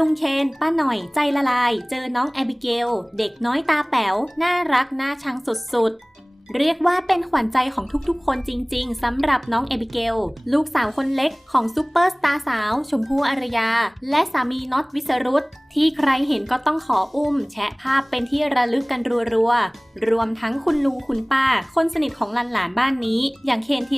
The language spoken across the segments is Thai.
ลุงเคนป้าหน่อยใจละลาย เจอน้องแอบิเกล เด็กน้อยตาแป๋ว น่ารักน่าชังสุดๆ เรียกว่าเป็นขวัญใจของทุกๆ คนจริงๆสำหรับน้องแอบิเกล ลูกสาวคนเล็กของซูเปอร์สตาร์สาว ชมพู่อารยา และสามีน็อตวิสรุตที่ใครเห็นก็ต้องขออุ้ม แชะภาพเป็นที่ระลึกกันรัวๆ รวมทั้งคุณลุงคุณป้า คนสนิทของหลานๆบ้านนี้ อย่างเคนธี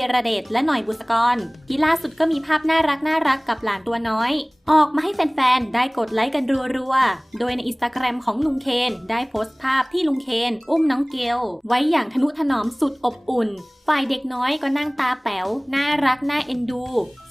ระเดชและหน่อยบุษกรที่ล่าสุดก็มีภาพน่ารักน่ารักกับหลานตัวน้อย ออกมาให้แฟนๆ ได้กดไลค์กันรัวๆ โดยในอินสตาแกรมของลุงเคนได้โพสต์ภาพที่ลุงเคนอุ้มน้องเกลไว้อย่างทนุถนอมสุดอบอุ่นฝ่ายเด็กน้อยก็นั่งตาแป๋ว น่ารัก น่าเอ็นดู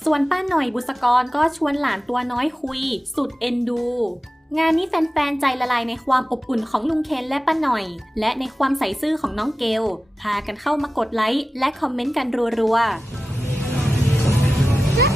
ส่วนป้าหน่อยบุษกรก็ชวนหลานตัวน้อยคุย สุดเอ็นดู งานนี้แฟนๆ ใจละลายในความอบอุ่นของลุงเคนและป้าหน่อย และในความใส่ซื่อของน้องเกล พากันเข้ามากดไลค์และคอมเมนต์กันรัวๆ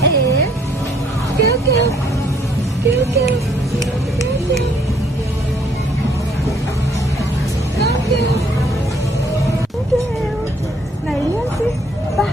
เอ๋เกลเกลเกลเกลเกลน้องเกลเกลไหนเรียกสิป้า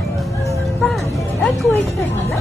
ป้าเอ้ยคุยถึงนะ